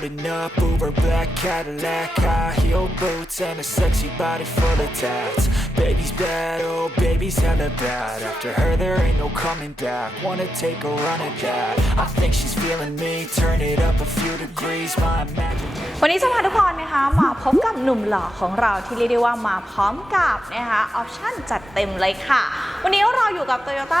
rolling up, Uber black Cadillac, high heel boots, and a sexy body full of tats. Baby's bad, oh baby's hella bad. After her, there ain't no coming back. Wanna take a run at that? I think she's feeling me. Turn it up a few degrees, my imagination. วันนี้จะพาทุกคนนะคะมาพบกับหนุ่มหล่อของเราที่เรียกได้ว่ามาพร้อมกับนะคะออปชั่นจัดเต็มเลยค่ะ วันนี้เราอยู่กับ Toyota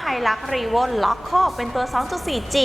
Hilux Revo Loco เป็นตัว 2.4G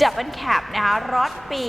Double Cab นะคะรถปี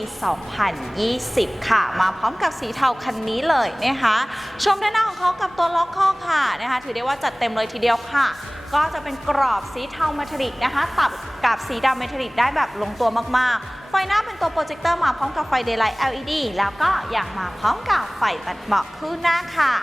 2020 ค่ะ มาพร้อมกับสีเทาคันนี้เลยนะคะชมด้านหน้าของเขากับตัว Loco ค่ะนะคะถือได้ว่าจัดเต็มเลยทีเดียวค่ะ ก็จะเป็นกรอบสีเทาเมทัลลิกนะคะตัดกับสีดำเมทัลลิกได้แบบลงตัวมากๆ ฟหน้าเป็นตัวโปรเจคเตอร์มาพร้อมกับไฟเดย์ไลท์ LED แล้วก็อย่างมาพร้อมกับไฟตัดเบาะคู่หน้าค่ะ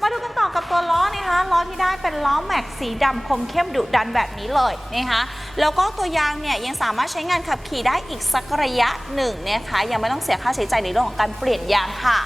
มาดูกันต่อกับตัวล้อนะคะล้อที่ได้เป็นล้อแม็กสีดำคมเข้มดุดันแบบนี้เลยนะคะแล้วก็ตัวยางเนี่ยยังสามารถใช้งานขับขี่ได้อีกสักระยะหนึ่งนะคะยังไม่ต้องเสียค่าใช้จ่ายในเรื่องของการเปลี่ยนยางค่ะ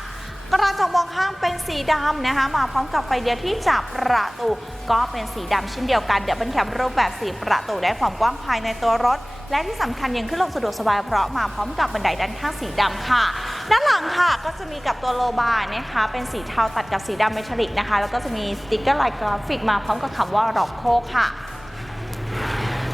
กระจกมองข้างเป็นสีดำนะคะ มาพร้อมกับไฟเดียวที่จับประตู ก็เป็นสีดำเช่นเดียวกัน เดี๋ยวเป็นแคปรูปแบบสีประตูได้ความกว้างภายในตัวรถ และที่สำคัญยังขึ้นลงสะดวกสบายเพราะมาพร้อมกับบันไดด้านข้างสีดำค่ะ ด้านหลังค่ะก็จะมีกับตัวโลบาร์นะคะเป็นสีเทาตัดกับสีดำเมทัลลิกนะคะ แล้วก็จะมีสติกเกอร์ลายกราฟิกมาพร้อมกับคำว่าร็อกโคค่ะ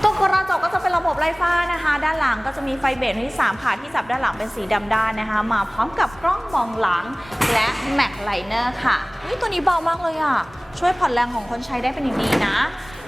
ตัวกระจกก็จะเป็นระบบไร้ฟ้านะคะ ด้านหลังก็จะมีไฟเบรที่3ค่ะที่จับด้านหลังเป็นสีดำด้านนะคะ มาพร้อมกับกล้องมองหลังและแม็กไลเนอร์ค่ะนี่ตัวนี้เบามากเลยอะช่วยผ่อนแรงของคนใช้ได้เป็นอย่างดีนะ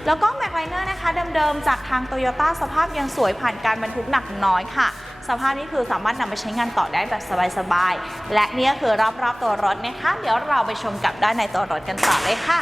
แล้วก็แม็กไลเนอร์นะคะเดิมๆจาก ทางโตโยต้าสภาพยังสวยผ่านการบรรทุกหนักน้อยค่ะ สภาพนี้คือสามารถนำไปใช้งานต่อได้แบบสบายๆ และนี่ก็คือรอบๆตัวรถนะคะ เดี๋ยวเราไปชมกับด้านในตัวรถกันต่อเลยค่ะ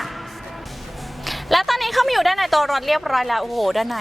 และตอนนี้เข้ามาอยู่ด้านในตัวรถเรียบร้อยแล้ว โอ้โห ด้านใน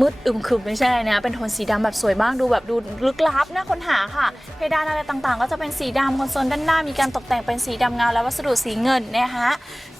มืดอึมครึมไม่ใช่นะ เป็นโทนสีดำแบบสวยมากดูแบบดูลึกลับน่าค้นหาค่ะ เพดานอะไรต่างๆ ก็จะเป็นสีดำคอนโซลด้านหน้ามีการตกแต่งเป็นสีดำเงาและวัสดุสีเงินนะคะ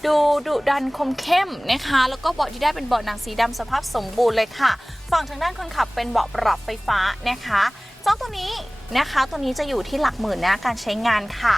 ดูดุดันคมเข้มนะคะ แล้วก็เบาะที่ได้เป็นเบาะหนังสีดำสภาพสมบูรณ์เลยค่ะ ฝั่งทางด้านคนขับเป็นเบาะปรับไฟฟ้านะคะเจ้าตัวนี้นะคะ ตัวนี้จะอยู่ที่หลักหมื่นนะการใช้งานค่ะ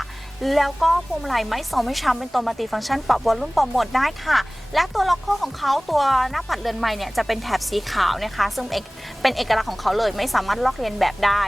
แล้วก็พวงมาลัยไม่สองไม่ช้ำเป็นตัวมัลติฟังก์ชันปรับวอลลุ่มปรับโหมดได้ค่ะ และตัวล็อกโคของเขาตัวหน้าปัดเรือนไม้เนี่ยจะเป็นแถบสีขาวนะคะ ซึ่งเอกเป็นเอกลักษณ์ของเขาเลยไม่สามารถลอกเลียนแบบได้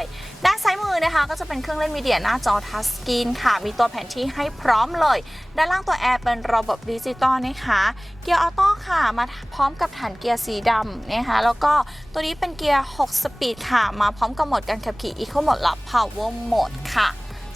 ด้านซ้ายมือนะคะ ก็จะเป็นเครื่องเล่นมีเดียหน้าจอทัชสกรีนค่ะ มีตัวแผนที่ให้พร้อมเลย ด้านล่างตัวแอร์เป็นระบบดิจิตอลนะคะ เกียร์ออโต้ค่ะมาพร้อมกับฐานเกียร์สีดำนะคะแล้วก็ตัวนี้เป็นเกียร์ 6 สปีดค่ะ มาพร้อมกับโหมดการขับขี่ Eco Mode และ Power Mode ค่ะ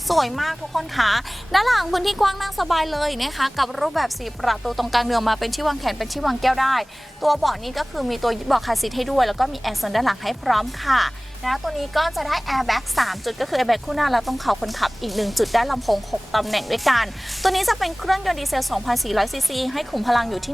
สวยมากทุกคนคะด้านหลังพื้นที่กว้างนั่งสบายเลยนะคะ กับรูปแบบสีประตูตรงกลางเนือมาเป็นที่วางแขนเป็นที่วางแก้วได้ ตัวเบาะนี้ก็คือมีตัวยึดเบาะคาร์ซีทให้ด้วย แล้วก็มีแอร์โซนด้านหลังให้พร้อมค่ะนะตัวนี้ก็จะได้แอร์แบ็ก3จุดก็คือแอร์แบ็กคู่หน้าและตรงเข่าคนขับอีก 1 จุดได้ลำโพง 6ตำแหน่งด้วยกัน ตัวนี้จะเป็นเครื่องยนต์ดีเซล 2,400 ซีซีให้ขุมพลังอยู่ที่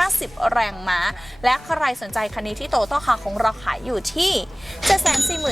150 แรงม้า และใครสนใจคันนี้ที่โตโต้คาของเราขายอยู่ที่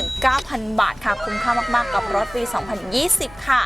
749,000 บาทค่ะ คุ้มค่ามากๆกับรถปี 2020ค่ะ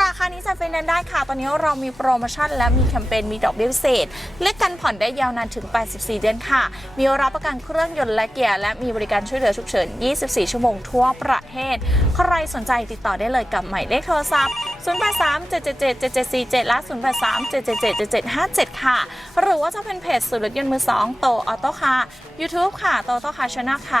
ราคานี้จะเป็นนั้นได้ค่ะ ตอนนี้เรามีโปรโมชั่นและมีแคมเปญมีดอกเบี้ยพิเศษและกันผ่อนได้ยาวนานถึง 84 เดือนค่ะ มีรับประกันเครื่องยนต์และเกียร์และมีบริการช่วยเหลือฉุกเฉิน 24 ชั่วโมงทั่วประเทศ ใครสนใจติดต่อได้เลยกับหมายเลขโทรศัพท์ 083 777 7747 และ 083 777 7757 ค่ะ หรือว่าจะเป็นเพจสุดรถยนต์มือ2โตออโต้ค่ะ YouTube ค่ะโตโต้ค่ะชนะค่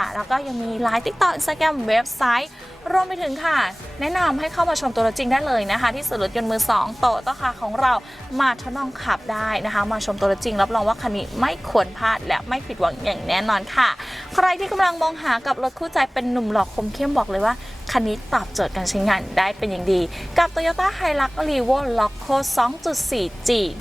ะ แล้วก็ยังมีไลน์ TikTok Instagram เว็บไซต์ รวมไปถึงค่ะ แนะนำให้เข้ามาชมตัวรถจริงได้เลยนะคะ ที่ศูนย์รถยนต์มือ 2 โตโตค่ะของเรามาทดลองขับได้นะคะ มาชมตัวรถจริง รับรองว่าคันนี้ไม่ควรพลาดและไม่ผิดหวังอย่างแน่นอนค่ะ ใครที่กำลังมองหากับรถคู่ใจเป็นหนุ่มหล่อคมเข้มบอกเลยว่าคันนี้ตอบโจทย์การใช้งานได้เป็นอย่างดี กับ Toyota Hilux Revo Loco 2.4G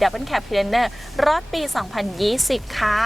Double Cab Pioneer รถปี 2020 ค่ะ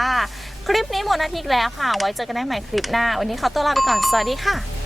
คลิปนี้หมดนาทีแล้วค่ะ ไว้เจอกันได้ใหม่คลิปหน้า วันนี้ขอตัวลาไปก่อน สวัสดีค่ะ